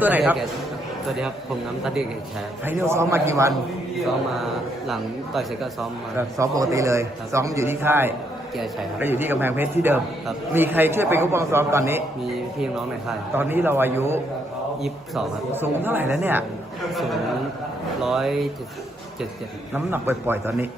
ตัวไหนครับ สวัสดีครับ ผมน้ำตาเด็กเอกชัยไฟนอลซ้อมมากี่วันซ้อมมาหลังต่อยเสร็จก็ซ้อมมาก็ซ้อมปกติเลย ครับ ซ้อมอยู่ที่ค่ายเกียร์ชัยครับ ก็อยู่ที่กำแพงเพชรที่เดิม ครับ มีใครช่วยเป็นผู้ปกครองซ้อมตอนนี้ มีพี่น้องในค่ายตอนนี้เราอายุยี่สิบสองครับสูงเท่าไหร่แล้วเนี่ย สูงร้อยเจ็ดเจ็ดเจ็ดน้ำหนักปล่อยๆตอนนี้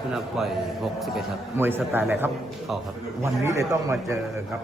คุณนับปล่อยหกสิบเอ็ดครับมวยสไตล์อะไรครับ เข้าครับ วันนี้เลยต้องมาเจอกับ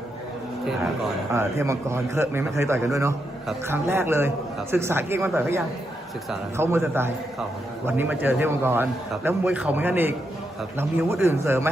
เทพมังกรอ่าเทพมังกรเคยไม่ไม่เคยต่อยกันด้วยเนาะครับครั้งแรกเลยครับศึกษาเก่งมันต่อยเขายังศึกษาแล้วเขามวยสไตล์เข้าครับวันนี้มาเจอเทพมังกรครับแล้วมวยเข่าเหมือนกันอีกครับเรามีอาวุธอื่นเสริมไหม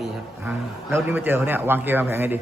มีครับอ่าแล้ววันนี้มาเจอเขาเนี่ยวางเกมวางแผนไงดี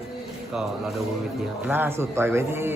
ก็เราดูบนเวิธีครับล่าสุดต่อยไว้ที่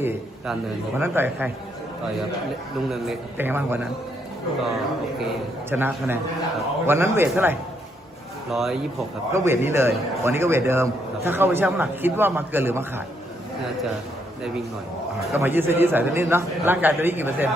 ด้านเนินครับวันนั้นต่อยกับใครต่อยกับลุงเรืองเล็กเป็นไงบ้างวันนั้นก็โอเคชนะคะแนนวันนั้นเวทเท่าไหร่ ร้อยยี่สิบหกครับ ก็เวทนี้เลย วันนี้ก็เวทเดิม ครับ ถ้าเข้าไปชั่งน้ำหนักคิดว่ามาเกินหรือมาขาดน่าจะได้วิ่งหน่อย อ่าก็มายืดเส้นยืดสายสักนิดเนาะ ร่างกายตอนนี้กี่เปอร์เซ็นต์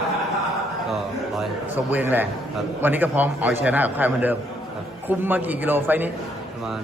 ก็ร้อยสมบูรณ์แข็งแรง ครับ วันนี้ก็พร้อมเอาชนะกับค่ายเหมือนเดิม ครับ คุมมากี่กิโลไฟล์นี้ ประมาณ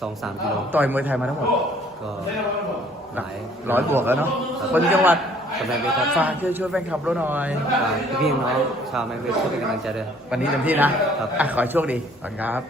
สองสามกิโลต่อยมวยไทยมาทั้งหมด ก็หลายร้อยบวกแล้วเนาะ คนจังหวัด กำลังไปครับฝากช่วยช่วยแฟนคลับเราหน่อยฝากพี่ๆน้องชาวแมนเวสช่วยเป็นกำลังใจด้วยครับวันนี้เต็มที่นะครับ อะขอให้โชคดีขอบคุณครับ